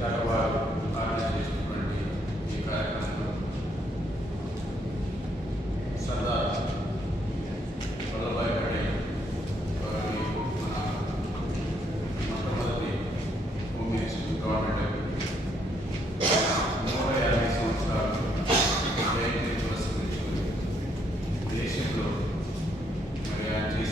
శాఖ వారు ఆర్గనైజ్ చేసినటువంటి ఈ కార్యక్రమం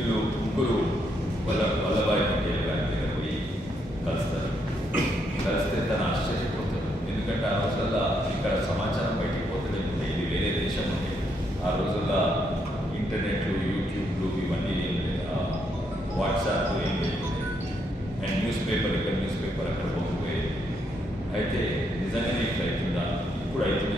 eu.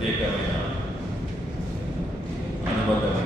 ప్రత్యేకమైన అనుబంధం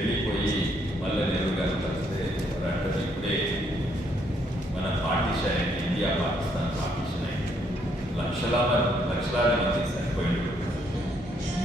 వెళ్ళిపోయి మళ్ళీ నెహ్రూ కలిస్తే అంటే ఇప్పుడే మన పార్టీషన్ అయింది ఇండియా పాకిస్తాన్ పార్టీషన్ అయింది. లక్షలాది లక్షలాది మంది చనిపోయింది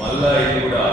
మళ్ళా ఇది కూడా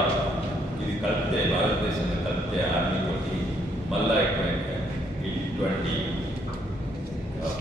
ఇది కలిపితే భారతదేశంలో కలిపితే ఆర్మీతోటి మళ్ళా ఇటువంటి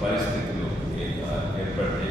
పరిస్థితులు ఏర్పడతాయి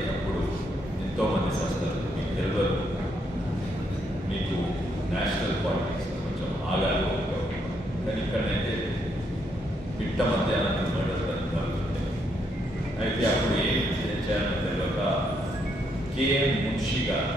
కేఎం మున్షి గారు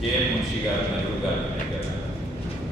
కేఎం మున్షి గారు నెహ్రూ గారి దగ్గర గారు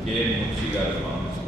కేఎం మున్షి గారు కాంగ్రెస్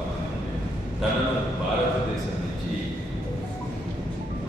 తనను భారతదేశం నుంచి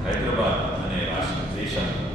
హైదరాబాద్ అనే రాష్ట్ర దేశాన్ని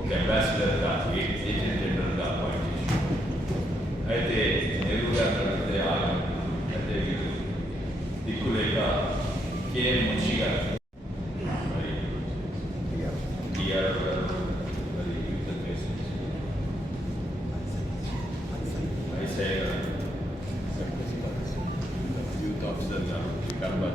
ఒక అంబాసిడర్గా ఏజెంట్ జనరల్గా అపాయింట్ చేశారు. అయితే నెహ్రూ గారు అడిగితే ఆయన అంటే వీళ్ళు దిక్కు లేక కేఎం మున్షి గారు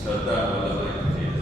సర్దార్ వల్లభాయ్ పటేల్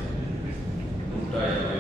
నూట ఇరవై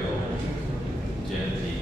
జయంతి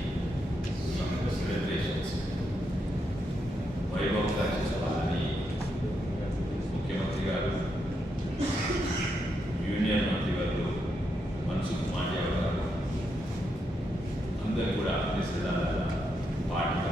సెలబ్రేషన్స్ వైభవంగా చేసుకోవాలని ముఖ్యమంత్రి గారు యూనియన్ మంత్రి గారు మన్సుఖ్ మాండ్యా గారు అందరూ కూడా అన్ని జిల్లాల పార్టీ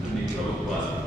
అన్ని ప్రభుత్వాలు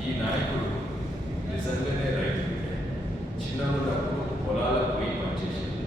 ఈ నాయకుడు నిజంగానే రైతు చిన్నప్పుడు పొలాలకు పోయి పనిచేసింది.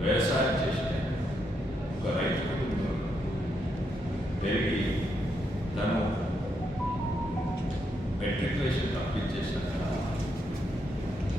వ్యవసాయం చేసిన ఒక రైతు కుటుంబంలో పెరిగి తను మెట్రికులేషన్ కంప్లీట్ చేసినాక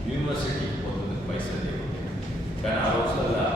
యూనివర్సిటీకి పోతుంది పైసలు లేకుంటే కానీ ఆ రోజుల్లో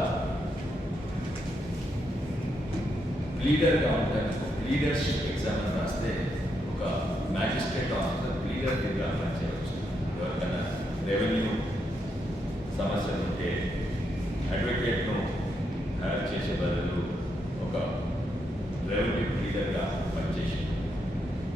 లీడర్గా ఉంటాను లీడర్షిప్ ఎగ్జామ్ రాస్తే ఒక మ్యాజిస్ట్రేట్ ఆఫీసర్ లీడర్ దగ్గర పనిచేయవచ్చు. ఎవరికైనా రెవెన్యూ సమస్యలు ఉంటే అడ్వకేట్ను హైర్ చేసే బదులు ఒక రెవెన్యూ లీడర్గా పనిచేసి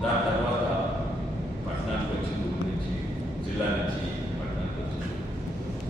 దాని తర్వాత పట్టణానికి వచ్చింది ఊరు నుంచి జిల్లా నుంచి పట్టణానికి వచ్చింది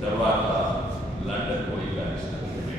తర్వాత లండన్ పోయి కానిస్తారు అంటే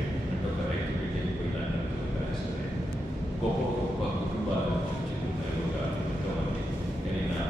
ఒక రైతు బిడ్డకి పోయి లండన్ పోయి కానిస్తారు గొప్ప గొప్ప కుటుంబాల నుంచి నెలవుగా ఎంతోమంది నేను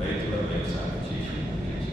రైతుల వ్యవసాయం చేసి చేసి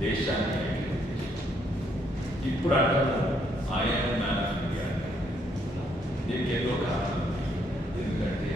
దేశాన్ని ఐక్యం చేసి ఇప్పుడు అంటాము ఆయన ఇండియా దీనికి ఏదో కారణం ఎందుకంటే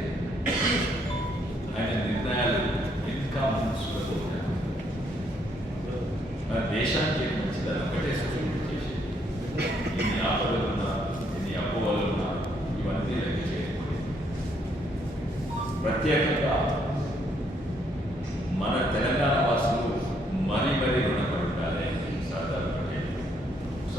ఆయన నిర్ణయాలు ఇంకా ముందుకు మన దేశానికి మంచిదని ఒకటే సూచన చేసి ఈ ఆపదలు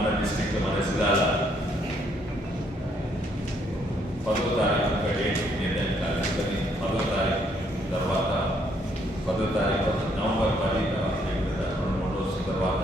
మన డిస్టిక్ మన జిల్లాల పదో తారీఖు ఒక డేట్ నిర్ణయించాలి పదో తారీఖు తర్వాత పదో తారీఖు నవంబర్ పది మూడు రోజుల తర్వాత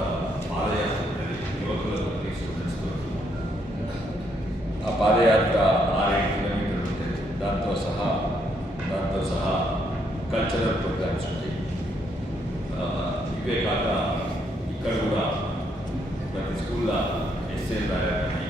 పాదయాత్ర యువకులకు తీసుకునేస్తూ పాదయాత్ర ఆరేడు కిలోమీటర్లు ఉంటుంది. దాంతో సహా దాంతో సహా కల్చరల్ ప్రోగ్రామ్స్ ఉంటాయి. ఇవే కాక ఇక్కడ కూడా కూడా ఎస్ఏ రాయాలని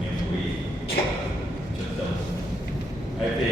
మేము పోయి చెప్తాము అయితే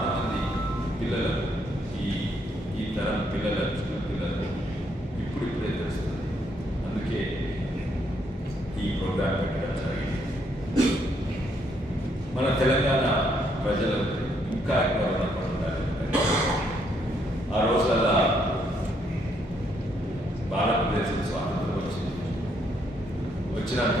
వచ్చినాక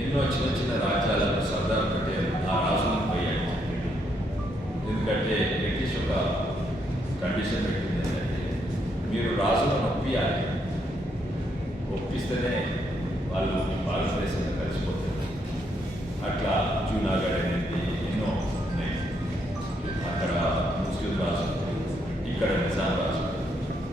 ఎన్నో చిన్న చిన్న రాజ్యాలు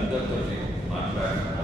అందరితో మాట్లాడి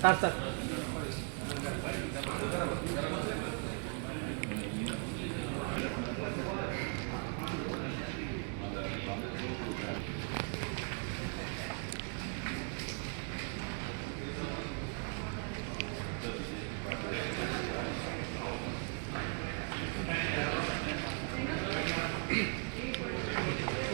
স্যার